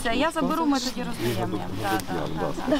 Все, я заберу, ми тоді роздаємо. Да, да, да, да.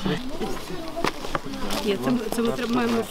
Ні, це, це ми треба маємо.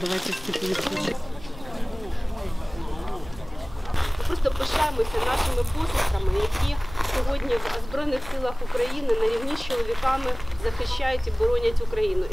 Давайте стільки відключимо. Просто пишаємося нашими посестрами, які сьогодні в Збройних силах України на рівні з чоловіками захищають і боронять Україну.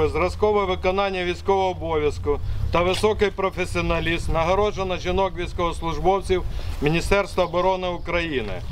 Зразкове виконання військового обов'язку та високий професіоналізм нагороджено жінок військовослужбовців Міністерства оборони України.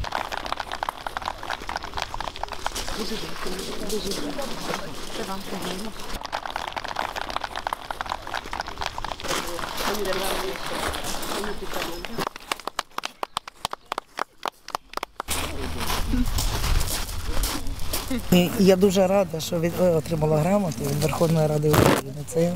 Я дуже рада, що від е, отримала грамоту від Верховної Ради України. Це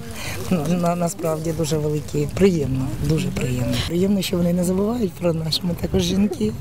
ну, на, насправді дуже велике, приємно, дуже приємно. Приємно, що вони не забувають про нас. Ми також жінки.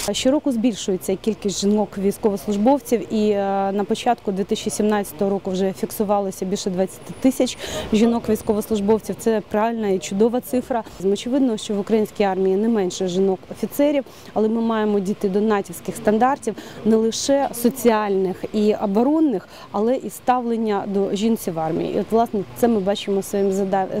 Щороку збільшується кількість жінок військовослужбовців, і е, на початку 2017 року вже фіксувалося більше 20 тисяч жінок військовослужбовців. Це правильна і чудова цифра. Очевидно, що в українській армії не менше жінок офіцерів, але ми маємо дійти до натівських стандартів не лише соціальних і оборонних, але і ставлення до жінці в армії. І от власне це ми бачимо своїм зада-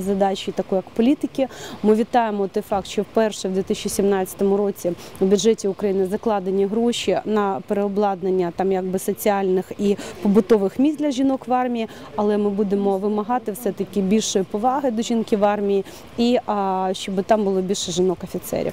задачі такої як політики. Ми вітаємо той факт, що вперше в 2017 році у бюджеті України закладені гроші на переобладнання там якби соціальних і побутових місць для жінок в армії, але ми будемо вимагати все таки більшої поваги до жінки в армії і а, щоб там було більше жінок офіцерів.